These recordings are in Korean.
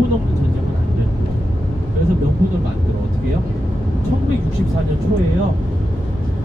명분 없는 전쟁은 안 돼요. 그래서 명분을 만들어 어떻게 해요? 1964년 초에요.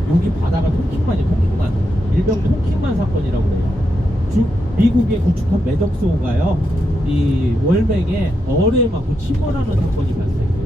여기 바다가 통킹만이 통킹만 일명 통킹만 사건이라고 해요. 주, 미국의 구축한 매덕수호가요 이 월맹에 어뢰에 맞고 침몰하는 사건이 발생해요.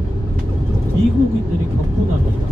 미국인들이 경고납니다.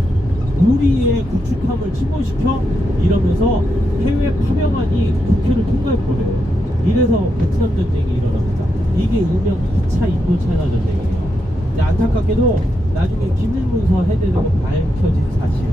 우리의 구축함을 침몰시켜 이러면서 해외 파병안이 국회를 통과해 버려요. 이래서 베트남 전쟁이 일어납니다. 이게 일명 2차 인도차이나 전쟁이에요. 근데 안타깝게도 나중에 기밀문서 해대되고 밝혀진 사실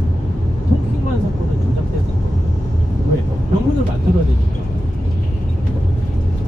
통킹만 사건은 조작됐었거든요. 왜? 명분을 만들어내니까.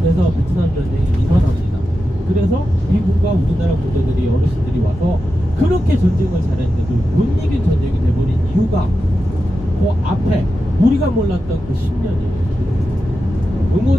그래서 베트남 전쟁이 일어납니다. 그래서 미국과 우리나라 부대들이 어르신들이 와서 그렇게 전쟁을 잘했는데도 못 이긴 전쟁이 돼버린 이유가 그 앞에 우리가 몰랐던 그 10년이에요.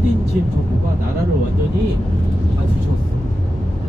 응호딘 지엠 정부가 나라를 완전히 다 뒤졌어.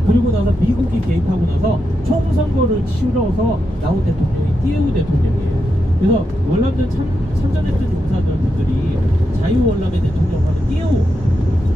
그리고 나서 미국이 개입하고 나서 총선거를 치러서 나온 대통령이 띠에우 대통령이에요. 그래서 월남전 참, 참전했던 용사들 분들이 자유월남의 대통령 하면 띠에우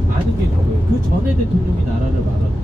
아는 게 그거예요. 그 전에 대통령이 나라를 말았죠.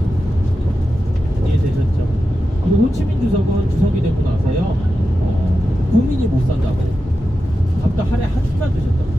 이해되셨죠? 그리고 호치민 주석은 주석이 되고 나서요, 어, 국민이 못 산다고. 밥도 하루에 한 끼만 드셨다고.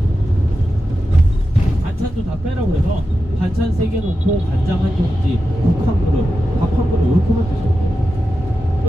다 빼라고 그래서 반찬 세개 놓고 간장 한 종지, 국 한 그릇, 밥 한 그릇 이렇게만 드셨대요.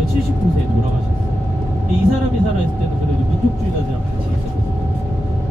79세에 돌아가셨어요. 이 사람이 살아있을 때는 그래도 민족주의자들이랑 같이 있었거든요.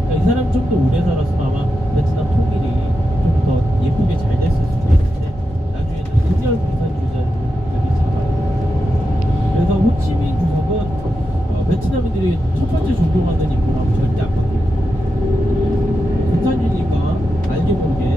그러니까 이 사람 좀 더 오래 살았으면 아마 베트남 통일이 좀 더 예쁘게 잘 됐을 수도 있는데 나중에는 은열 공산주의자들이 잡아요. 그래서 호치민 주석은 어, 베트남인들이 첫 번째 존경하는 인물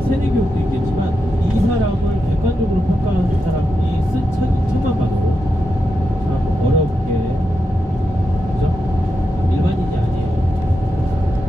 세리교육도 있겠지만 이 사람을 객관적으로 평가하는 사람이